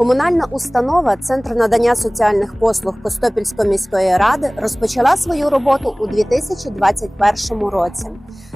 Комунальна установа Центр надання соціальних послуг Костопільської міської ради розпочала свою роботу у 2021 році.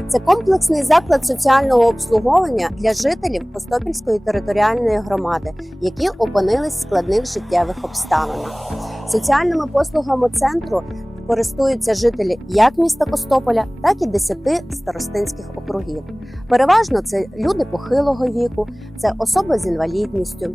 Це комплексний заклад соціального обслуговування для жителів Костопільської територіальної громади, які опинились в складних життєвих обставинах. Соціальними послугами центру користуються жителі як міста Костополя, так і 10 старостинських округів. Переважно це люди похилого віку, це особи з інвалідністю,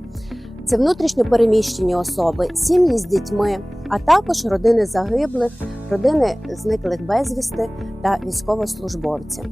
це внутрішньо переміщені особи, сім'ї з дітьми, а також родини загиблих, родини зниклих безвісти та військовослужбовці.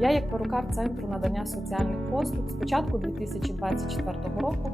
Я, як перукар центру надання соціальних послуг, з початку 2024 року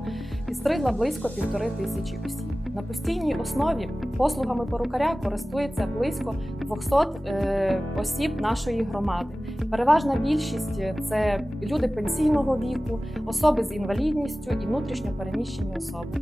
підстригла близько півтори тисячі осіб. На постійній основі послугами перукаря користується близько 200 е, осіб нашої громади. Переважна більшість це люди пенсійного віку, особи з інвалідністю і внутрішньо переміщені особи.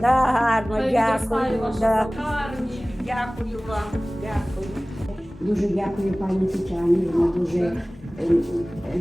Да, гарно, дякую. Да. Гарні. Дякую вам, дякую. Дуже дякую пані Тетяні, вона дуже е, е,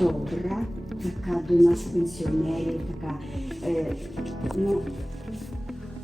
добра, така до нас пенсіонерів, така е, ну,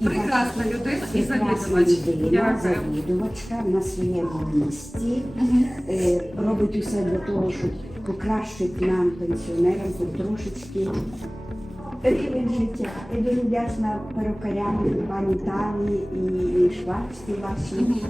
і Прекрасна людина і прекрасна завідувач. людина, Дякую. завідувачка на своєму місці. Е, робить усе для того, щоб покращити нам, пенсіонерам, трошечки рівень життя. Я дуже вдячна перукарям, пані Тані і швачці вашій.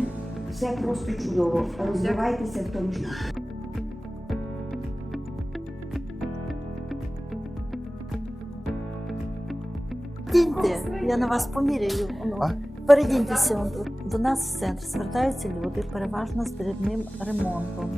Все просто чудово. Розвивайтеся в тому ж. Передіньте, я на вас поміряю. Ну, передіньтеся. До нас в центр звертаються люди переважно з дрібним ремонтом.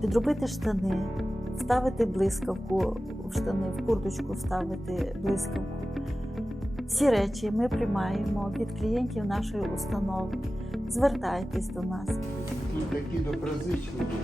Підробити штани, вставити блискавку в штани, в курточку вставити блискавку. Ці речі ми приймаємо від клієнтів нашої установи. Звертайтесь до нас. і такі доброзичливі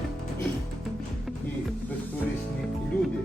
і безкорисні люди.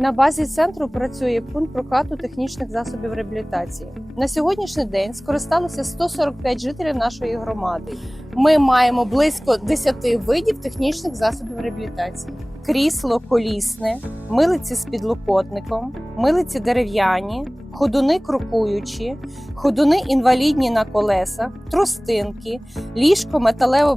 На базі центру працює пункт прокату технічних засобів реабілітації. На сьогоднішній день скористалося 145 жителів нашої громади. Ми маємо близько 10 видів технічних засобів реабілітації: крісло колісне, милиці з підлокотником, милиці дерев'яні, ходуни крокуючі, ходуни інвалідні на колесах, тростинки, ліжко металево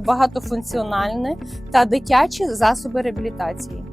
багатофункціональне та дитячі засоби реабілітації.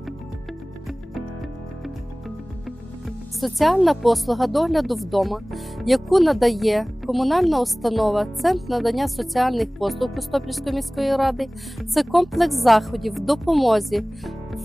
Соціальна послуга догляду вдома, яку надає комунальна установа Центр надання соціальних послуг Костопільської міської ради, це комплекс заходів в допомозі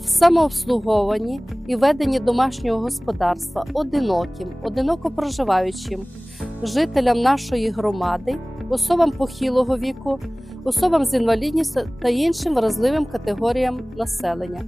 в самообслуговуванні і веденні домашнього господарства одиноким, одиноко проживаючим жителям нашої громади, особам похилого віку, особам з інвалідністю та іншим вразливим категоріям населення.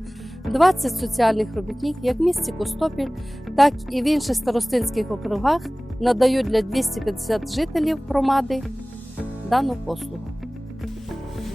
20 соціальних робітників як в місті Костопіль, так і в інших старостинських округах надають для 250 жителів громади дану послугу.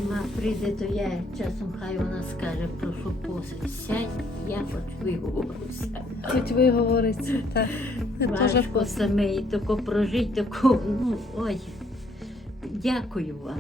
Вона прийде, то я часом хай вона скаже, прошу посидь, сядь, я хоч виговорюся. Хоч ви говорите, так. Важко саме і тако прожити, тако, ну, ой, дякую вам.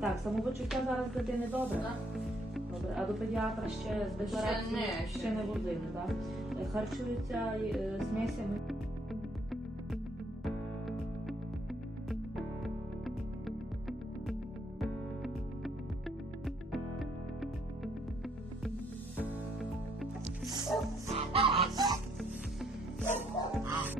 Так, самопочуття зараз дитини добре? Добре. А до педіатра ще з декларації не, ще не возили, так? Е, Харчуються е, смесями.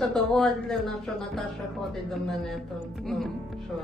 Я задоволена, що Наташа ходить до мене, то ну, Мгм. що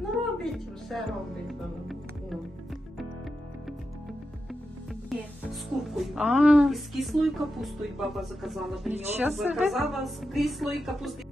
ну, робить, все робить. Ну. з куркою. А, І з кислою капустою баба заказала мені. Заказала з кислої капусти.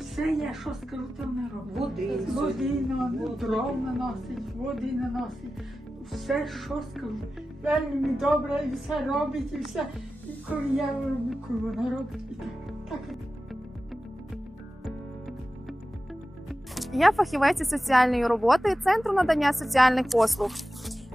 все є, що скажу, то не робить. Води. Води на дров наносить, води наносить. Все, що скажу. Вельми добре і все робить, і все. Коли я роблю, коли вона робить. Я фахівець із соціальної роботи Центру надання соціальних послуг.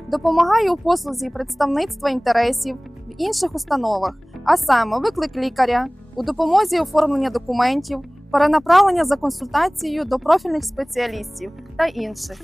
Допомагаю у послузі представництва інтересів в інших установах, а саме виклик лікаря, у допомозі оформлення документів, перенаправлення за консультацією до профільних спеціалістів та інших.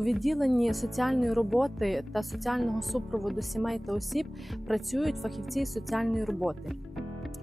У відділенні соціальної роботи та соціального супроводу сімей та осіб працюють фахівці соціальної роботи.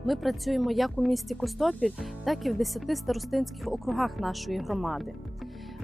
Ми працюємо як у місті Костопіль, так і в 10 старостинських округах нашої громади.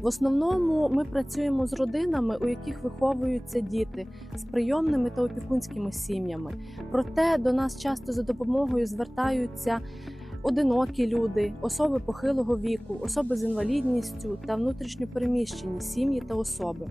В основному ми працюємо з родинами, у яких виховуються діти з прийомними та опікунськими сім'ями. Проте до нас часто за допомогою звертаються одинокі люди, особи похилого віку, особи з інвалідністю та внутрішньопереміщені сім'ї та особи.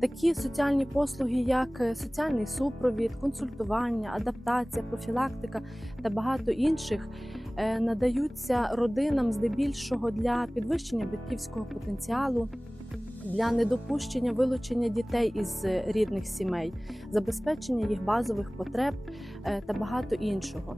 Такі соціальні послуги, як е, соціальний супровід, консультування, адаптація, профілактика та багато інших, е, надаються родинам здебільшого для підвищення батьківського потенціалу, для недопущення вилучення дітей із рідних сімей, забезпечення їх базових потреб е, та багато іншого.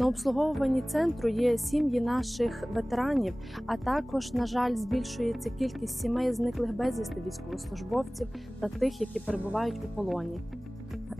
На обслуговуванні центру є сім'ї наших ветеранів, а також, на жаль, збільшується кількість сімей зниклих безвісти військовослужбовців та тих, які перебувають у полоні.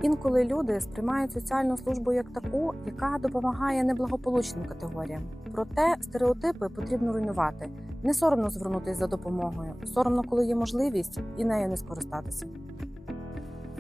Інколи люди сприймають соціальну службу як таку, яка допомагає неблагополучним категоріям. Проте стереотипи потрібно руйнувати. Не соромно звернутися за допомогою, соромно, коли є можливість, і нею не скористатися.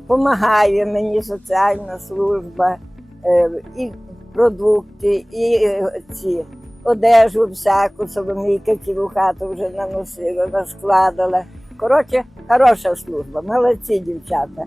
Помагає мені соціальна служба, е, і продукти, і е, ці одежу всяку Соломійка цілу хату вже наносила, розкладала. Коротше, хороша служба, молодці дівчата.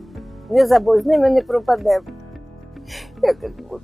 Не забудь, з ними не пропадемо. Я кажу,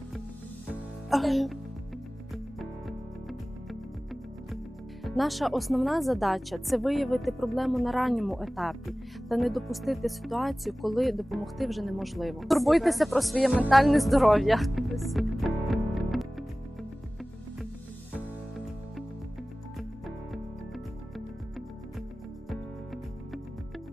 Наша основна задача це виявити проблему на ранньому етапі та не допустити ситуацію, коли допомогти вже неможливо. Турбуйтеся про своє ментальне здоров'я.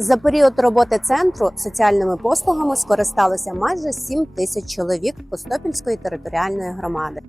За період роботи центру соціальними послугами скористалося майже 7 тисяч чоловік Костопільської територіальної громади.